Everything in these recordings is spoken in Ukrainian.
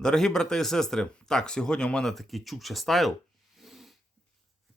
Дорогі брати і сестри, так, сьогодні у мене такий чукча стайл.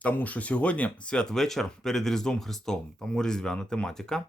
Тому що сьогодні святвечір перед Різдвом Христовим. Тому різдвяна тематика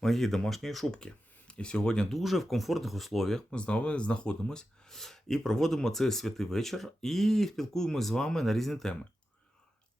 моєї домашньої шубки. І сьогодні дуже в комфортних условіях ми з вами знаходимося і проводимо цей святий вечір і спілкуємось з вами на різні теми.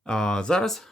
А зараз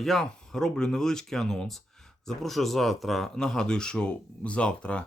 я роблю невеличкий анонс. Запрошую завтра. Нагадую, що завтра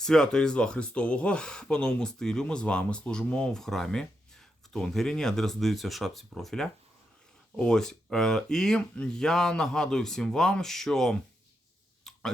свято Різдва Христового по новому стилю. Ми з вами служимо в храмі в Тонгеріні. Адресу даються в шапці профіля. Ось. Е, і я нагадую всім вам, що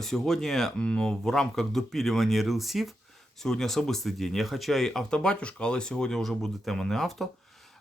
сьогодні в рамках допілювання рилсів, сьогодні особистий день. Я хоча і автобатюшка, але сьогодні вже буде тема не авто.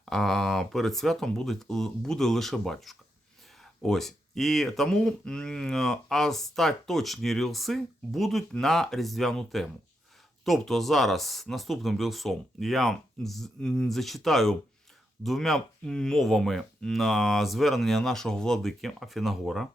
А перед святом буде, буде лише батюшка. Ось. І тому остаточні рілси будуть на різдвяну тему. Тобто зараз наступним рілсом я зачитаю двома мовами на звернення нашого владики Афінагора.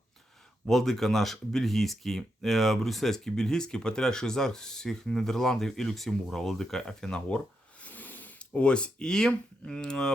Владика наш бельгійський, е, брюссельський бельгійський, патріарх Швейцар всіх Нідерландів і Люксембурга, владика Афінагор. Ось. І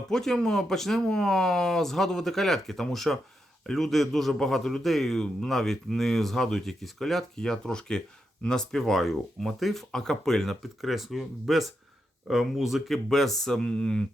потім почнемо згадувати колядки, тому що люди, дуже багато людей навіть не згадують якісь колядки. Я трошки наспіваю мотив, акапельно підкреслюю, без е, музики, без, ем,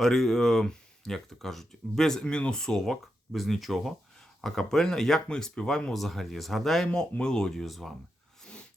е, як то кажуть, без мінусовок, без нічого. Акапельно, як ми їх співаємо взагалі. Згадаємо мелодію з вами.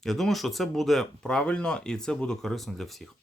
Я думаю, що це буде правильно і це буде корисно для всіх.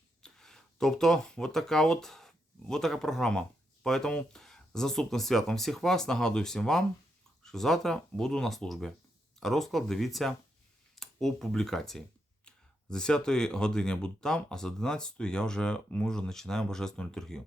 Тобто, от така от, от така програма. Поэтому з наступним святом всіх вас нагадую всім вам, що завтра буду на службі. Розклад дивіться у публікації. З 10 години я буду там, а з 11 я вже ми вже починаємо божественну літургію.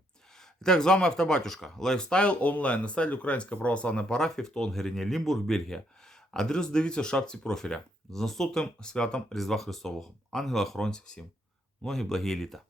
І так, з вами Автобатюшка. Лайфстайл онлайн на сайті Української православної парафії в Тонгеріні, Лімбург, Бельгія. Адрес дивіться в шапці профіля. З наступним святом Різдва Христового. Ангела охоронця всім. Многі благі літа.